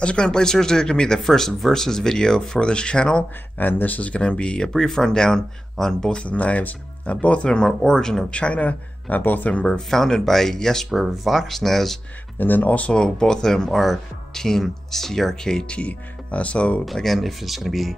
How's it going, Blazers? This is going to be the first versus video for this channel, and this is going to be a brief rundown on both of the knives. Uh, both of them are origin of China. Uh, both of them were founded by Jesper Voxnäs, and then also both of them are Team CRKT. Uh, so again, if it's going to be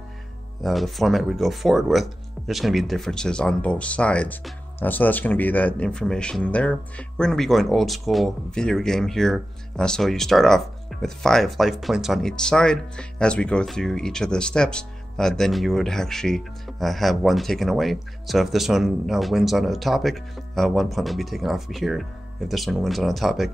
uh, the format we go forward with, there's going to be differences on both sides. Uh, so that's going to be that information there. We're going to be going old school video game here. Uh, so you start off with five life points on each side. As we go through each of the steps, uh, then you would actually uh, have one taken away. So if this one uh, wins on a topic, uh, one point will be taken off of here. If this one wins on a topic,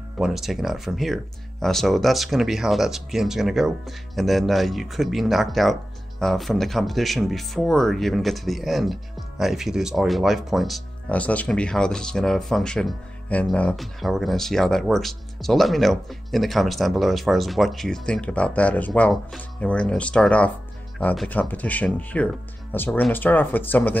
one is taken out from here. so that's going to be how that game's going to go. And then you could be knocked out uh, from the competition before you even get to the end if you lose all your life points. Uh, so that's going to be how this is going to function and uh, how we're going to see how that works. So let me know in the comments down below as far as what you think about that as well. And we're going to start off uh, the competition here. Uh, so we're going to start off with some of the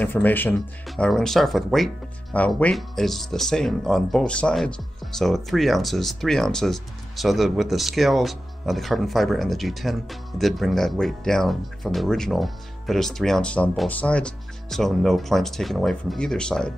information. we're going to start off with weight. weight is the same on both sides. So three ounces, three ounces. So the, with the scales, uh, the carbon fiber and the G10 it did bring that weight down from the original, but it's three ounces on both sides, so no points taken away from either side.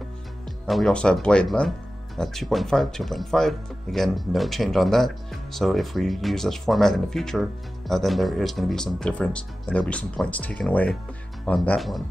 Uh, we also have blade length at 2.5, 2.5. Again, no change on that. So if we use this format in the future, uh, then there is going to be some difference and there'll be some points taken away on that one.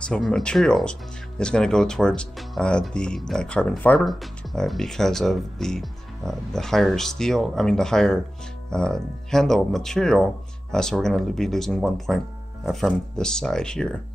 So materials is going to go towards uh, the uh, carbon fiber uh, because of the uh, the higher steel, I mean the higher uh, handle material, uh, so we're going to be losing one point uh, from this side here.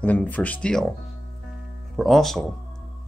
And then for steel, we're also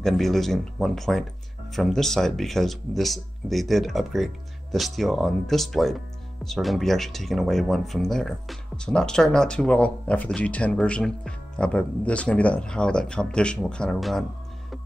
going to be losing one point from this side because this they did upgrade the steel on this blade. So we're going to be actually taking away one from there. So not starting out too well after the G10 version, uh, but this is going to be that, how that competition will kind of run.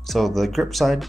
So the grip side,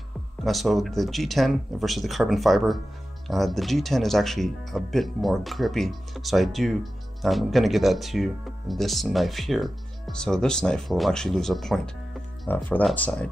uh, so the G10 versus the carbon fiber, uh, the G10 is actually a bit more grippy, so I do, I'm going to give that to this knife here. So this knife will actually lose a point uh, for that side.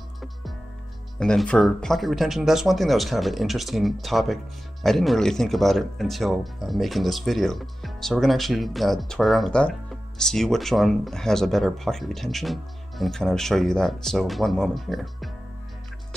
And then for pocket retention, that's one thing that was kind of an interesting topic. I didn't really think about it until uh, making this video. So we're going to actually uh, toy around with that, see which one has a better pocket retention, and kind of show you that. So one moment here.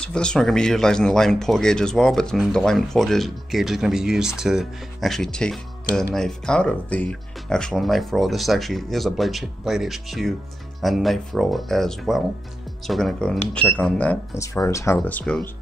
So for this one, we're going to be utilizing the alignment pull gauge as well, but then the alignment pull gauge is going to be used to actually take the knife out of the actual knife roll. This actually is a Blade, Blade HQ and knife roll as well. So we're going to go and check on that as far as how this goes.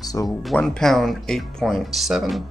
So one pound, 8.7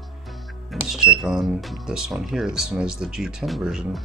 Let's check on this one here. This one is the G10 version.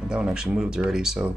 And that one actually moved already, so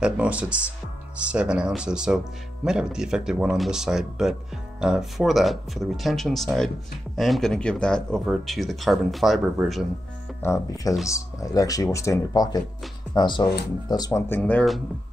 at most it's seven ounces. So I might have a defective one on this side, but uh, for that, for the retention side, I am going to give that over to the carbon fiber version uh, because it actually will stay in your pocket. Uh, so that's one thing there.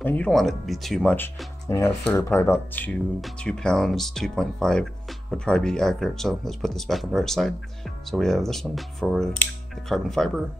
And you don't want it to be too much. I mean, I figure probably about two, two pounds, 2.5 would probably be accurate. So let's put this back on the right side. So we have this one for the carbon fiber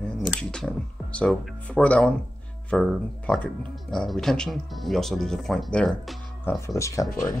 and the G10. So for that one, for pocket uh, retention, we also lose a point there uh, for this category.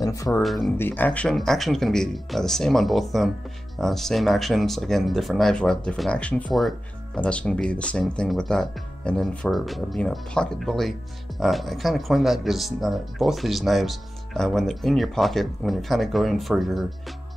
And for the action, action is going to be uh, the same on both of them. Uh, same actions. Again, different knives will have different action for it. And that's going to be the same thing with that. And then for uh, being a pocket bully, uh, I kind of coined that because uh, both these knives, uh, when they're in your pocket, when you're kind of going for your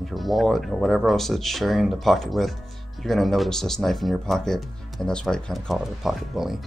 your wallet or whatever else it's sharing the pocket with, you're going to notice this knife in your pocket, and that's why I kind of call it a pocket bully.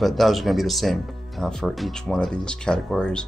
but that was going to be the same for each one of these categories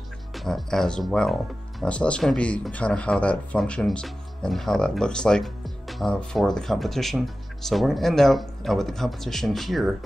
as well. Uh, so that's going to be kind of how that functions and how that looks like uh, for the competition. So we're going to end out uh, with the competition here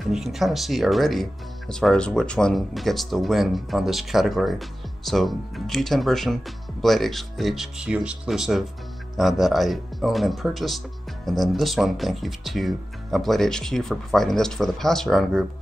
and you can kind of see already as far as which one gets the win on this category. So G10 version, Blade HQ exclusive uh, that I own and purchased. And then this one, thank you to uh, Blade HQ for providing this for the pass around group.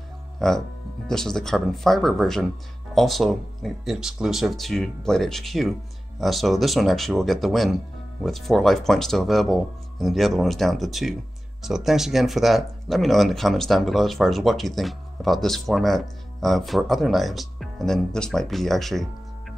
Uh, this is the carbon fiber version also exclusive to Blade HQ. Uh, so this one actually will get the win with four life points still available, and then the other one is down to two. So thanks again for that. Let me know in the comments down below as far as what you think about this format uh, for other knives. And then this might be actually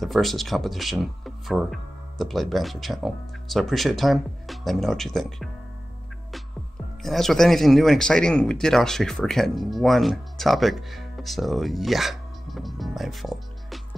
the versus competition for the Blade Banter channel. So I appreciate your time. Let me know what you think. And as with anything new and exciting, we did actually forget one topic. So yeah, my fault.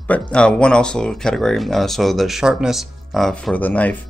But uh, one also category, uh, so the sharpness uh, for the knife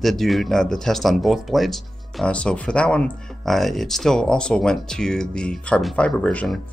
did do uh, the test on both blades. Uh, so for that one, it still also went to the carbon fiber version.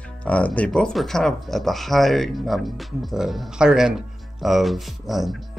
they both were kind of at the high, um, the higher end of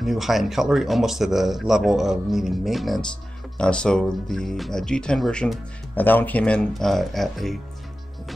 new high-end cutlery, almost to the level of needing maintenance. Uh, so the uh, G10 version, uh, that one came in at a,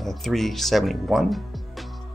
a, 371,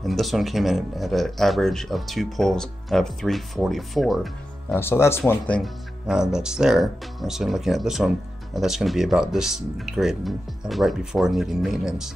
and this one came in at an average of two pulls of 344. so that's one thing that's there. so I'm looking at this one, that's going to be about this grade right before needing maintenance.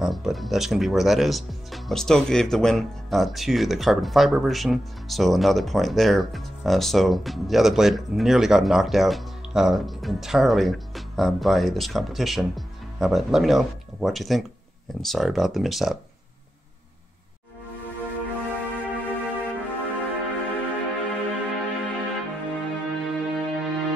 Uh, but that's going to be where that is. But still gave the win uh, to the carbon fiber version, so another point there. Uh, so the other blade nearly got knocked out uh, entirely uh, by this competition. Uh, but let me know what you think, and sorry about the mishap.